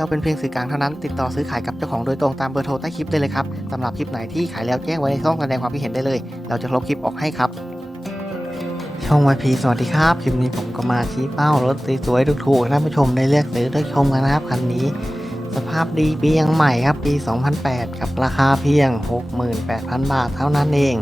เราเป็นเพียงสื่อกลางเท่านั้น ติดต่อซื้อขายกับเจ้าของโดยตรงตามเบอร์โทรใต้คลิปได้เลยครับสำหรับคลิปไหนที่ขายแล้วแจ้งไว้ในช่องแสดงความคิดเห็นได้เลย เราจะลบคลิปออกให้ครับ ช่องวพีสวัสดีครับ คลิปนี้ผมก็มาชี้เป้ารถสวยๆถูกๆท่านผู้ชมได้เลือกซื้อได้ชมกันนะครับคันนี้ สภาพดีปียังใหม่ครับปี 2008 กับราคาเพียง 68,000 บาทเท่านั้นเอง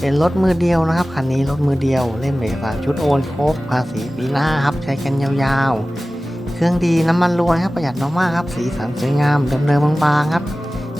เป็นรถมือเดียวนะครับคันนี้รถมือเดียวเล่มเอกสารชุดโอนครบภาษีปีหน้าครับใช้กันยาวๆ เครื่องดีน้ำมันล้วนครับประหยัดมากๆครับ สีสันสวยงามเดิมๆบางๆครับ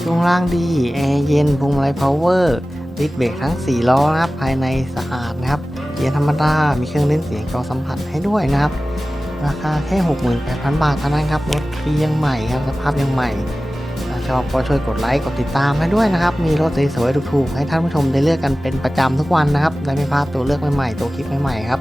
ช่วงล่างดีแอร์เย็นพวงมาลัยพาวเวอร์ดิสเบรกทั้ง 4 ล้อนะครับ ภายในสะอาดนะครับเกียร์ธรรมดา มีเครื่องเล่นเสียงจอสัมผัสให้ด้วยนะครับ ราคาแค่ 68,000 บาทเท่านั้นครับ รถปียังใหม่ครับ สภาพยังใหม่ถ้าชอบก็ช่วยกดไลค์ กดติดตามให้ด้วยนะครับ มีรถสวยๆ ถูกๆ ให้ท่านผู้ชมได้เลือกกันเป็นประจำทุกวันนะครับ ได้ไม่พลาดตัวเลือกใหม่ๆ ตัวคลิปใหม่ๆ ครับ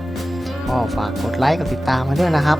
ก็ฝากกดไลค์ กดติดตามให้ด้วยนะครับ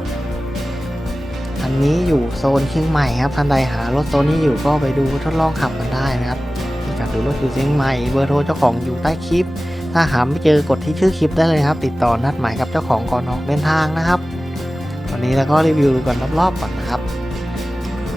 อันนี้อยู่โซนเชียงใหม่ครับท่านใดหารถโซนนี้อยู่ก็ไปดูทดลองขับกันได้นะครับมีการดูรถอยู่เชียงใหม่เบอร์โทรเจ้าของอยู่ใต้คลิป ถ้าหาไม่เจอกดที่ชื่อคลิปได้เลยครับ ติดต่อนัดหมายกับเจ้าของก่อนออกเดินทางนะครับ วันนี้แล้วก็รีวิวกันรอบๆก่อนนะครับ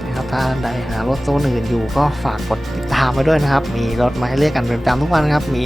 นะครับถ้าท่านใดหารถโซนอื่นอยู่ก็ฝากกดติดตามไว้ด้วยนะครับ มีรถมาให้เลือกกันเป็นประจำทุกวันครับ มี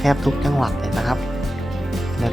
แทบทุกจังหวัดเลยนะครับ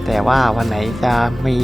แต่ว่าวันไหนจะมี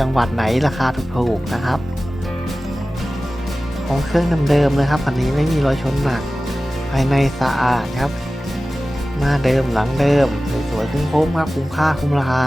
จังหวัดไหนราคาถูกๆนะครับ ของเครื่องเดิมๆเลยครับคันนี้ไม่มีรอยชนหนัก ภายในสะอาดครับ หน้าเดิมหลังเดิมสวยๆคุ้มๆครับคุ้มค่าคุ้มราคา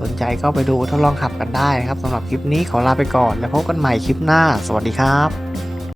สนใจก็ไปดูทดลองขับกันได้ครับสำหรับคลิปนี้ขอลาไปก่อน แล้วพบกันใหม่คลิปหน้า สวัสดีครับ